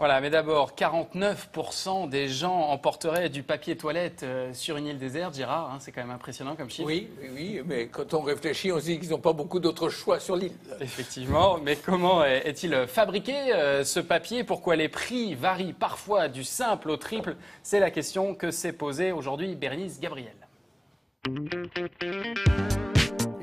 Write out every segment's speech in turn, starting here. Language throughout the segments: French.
Voilà, mais d'abord, 49% des gens emporteraient du papier toilette euh, sur une île déserte, Gérard. Hein, c'est quand même impressionnant comme chiffre. Oui, oui, oui, mais quand on réfléchit, on se dit qu'ils n'ont pas beaucoup d'autres choix sur l'île. Effectivement, mais comment est-il fabriqué euh, ce papier? Pourquoi les prix varient parfois du simple au triple? C'est la question que s'est posée aujourd'hui Bernice Gabriel.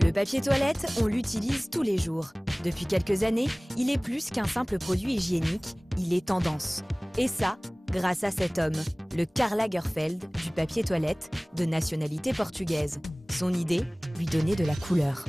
Le papier toilette, on l'utilise tous les jours. Depuis quelques années, il est plus qu'un simple produit hygiénique, il est tendance. Et ça, grâce à cet homme, le Karl Lagerfeld du papier toilette, de nationalité portugaise. Son idée, lui donner de la couleur.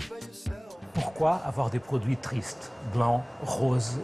Pourquoi avoir des produits tristes, blancs, roses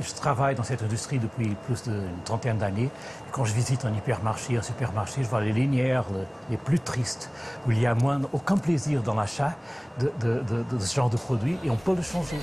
je travaille dans cette industrie depuis plus d'une trentaine d'années. Quand je visite un hypermarché, un supermarché, je vois les lignières les plus tristes, où il y a moins, aucun plaisir dans l'achat de, ce genre de produit et on peut le changer.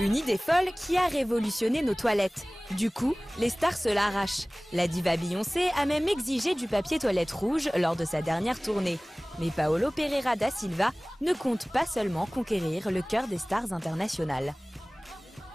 Une idée folle qui a révolutionné nos toilettes. Du coup, les stars se l'arrachent. La diva Beyoncé a même exigé du papier toilette rouge lors de sa dernière tournée. Mais Paolo Pereira da Silva ne compte pas seulement conquérir le cœur des stars internationales.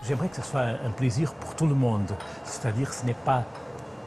J'aimerais que ce soit un plaisir pour tout le monde. C'est-à-dire que ce n'est pas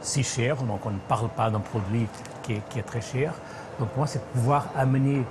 si cher, donc on ne parle pas d'un produit qui est, très cher. Donc moi, c'est pouvoir amener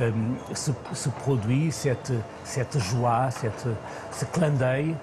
euh, ce, produit, cette, joie, cette, ce clin d'œil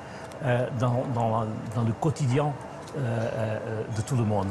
euh, dans, dans, le quotidien euh, de tout le monde.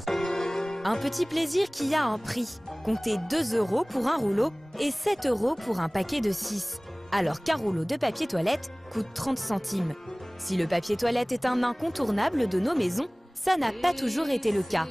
Un petit plaisir qui a un prix. Comptez 2 euros pour un rouleau et 7 euros pour un paquet de 6. Alors qu'un rouleau de papier toilette coûte 30 centimes. Si le papier toilette est un incontournable de nos maisons, ça n'a pas toujours été le cas.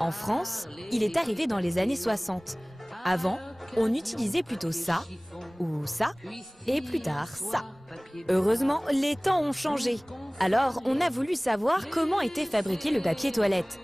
En France, il est arrivé dans les années 60. Avant, on utilisait plutôt ça, ou ça, et plus tard ça. Heureusement, les temps ont changé. Alors, on a voulu savoir comment était fabriqué le papier toilette.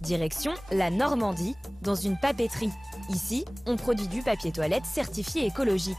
Direction la Normandie, dans une papeterie. Ici, on produit du papier toilette certifié écologique.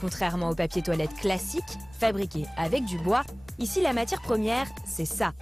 Contrairement au papier toilette classique, fabriqué avec du bois, ici la matière première, c'est ça.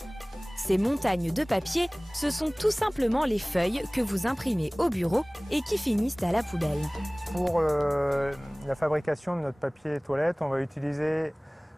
Ces montagnes de papier, ce sont tout simplement les feuilles que vous imprimez au bureau et qui finissent à la poubelle. Pour euh, la fabrication de notre papier toilette, on va utiliser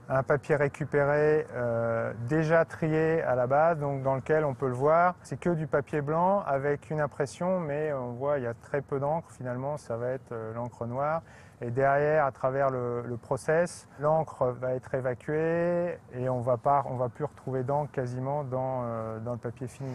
un papier récupéré euh, déjà trié à la base, donc dans lequel on peut le voir. C'est que du papier blanc avec une impression, mais on voit il y a très peu d'encre. Finalement, ça va être euh, l'encre noire. Et derrière, à travers le, process, l'encre va être évacuée et on va pas, on va plus retrouver d'encre quasiment dans, euh, dans le papier fini.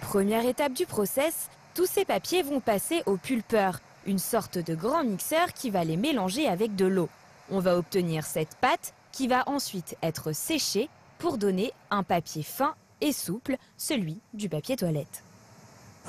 Première étape du process, tous ces papiers vont passer au pulpeur, une sorte de grand mixeur qui va les mélanger avec de l'eau. On va obtenir cette pâte qui va ensuite être séché pour donner un papier fin et souple, celui du papier toilette.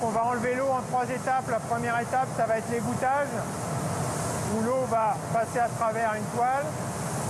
On va enlever l'eau en trois étapes. La première étape, ça va être l'égouttage, où l'eau va passer à travers une toile.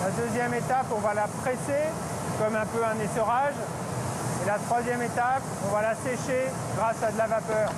La deuxième étape, on va la presser, comme un peu un essorage. Et la troisième étape, on va la sécher grâce à de la vapeur.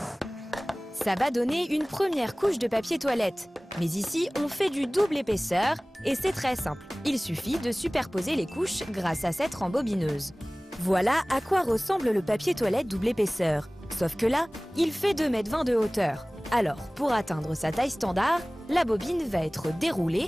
Ça va donner une première couche de papier toilette. Mais ici, on fait du double épaisseur et c'est très simple. Il suffit de superposer les couches grâce à cette rembobineuse. Voilà à quoi ressemble le papier toilette double épaisseur. Sauf que là, il fait 2,20 m de hauteur. Alors, pour atteindre sa taille standard, la bobine va être déroulée,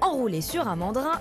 enroulée sur un mandrin,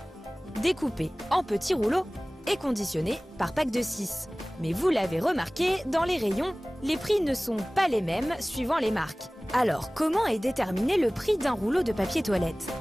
découpée en petits rouleaux et conditionnée par pack de 6. Mais vous l'avez remarqué, dans les rayons, les prix ne sont pas les mêmes suivant les marques. Alors, comment est déterminé le prix d'un rouleau de papier toilette?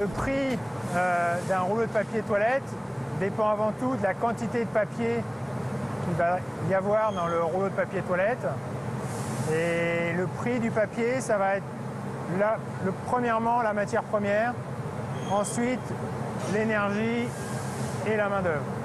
Le prix euh, d'un rouleau de papier toilette dépend avant tout de la quantité de papier qu'il va y avoir dans le rouleau de papier toilette. Et le prix du papier, ça va être premièrement la matière première, ensuite l'énergie et la main-d'œuvre.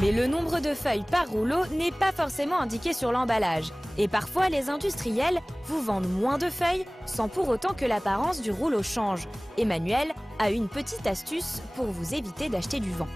Mais le nombre de feuilles par rouleau n'est pas forcément indiqué sur l'emballage. Et parfois, les industriels vous vendent moins de feuilles sans pour autant que l'apparence du rouleau change. Emmanuel a une petite astuce pour vous éviter d'acheter du vent.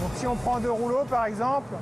Donc si on prend deux rouleaux par exemple,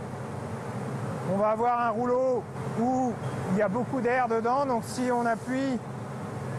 on va avoir un rouleau où il y a beaucoup d'air dedans, donc si on appuie,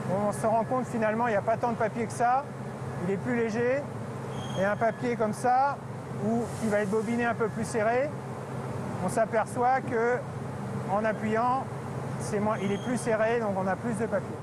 on se rend compte finalement il n'y a pas tant de papier que ça, il est plus léger. Et un papier comme ça, où il va être bobiné un peu plus serré, on s'aperçoit que en appuyant, il est plus serré, donc on a plus de papier.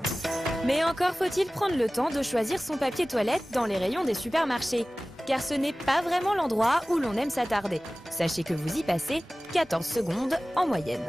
Mais encore faut-il prendre le temps de choisir son papier toilette dans les rayons des supermarchés. car ce n'est pas vraiment l'endroit où l'on aime s'attarder. Sachez que vous y passez 14 secondes en moyenne.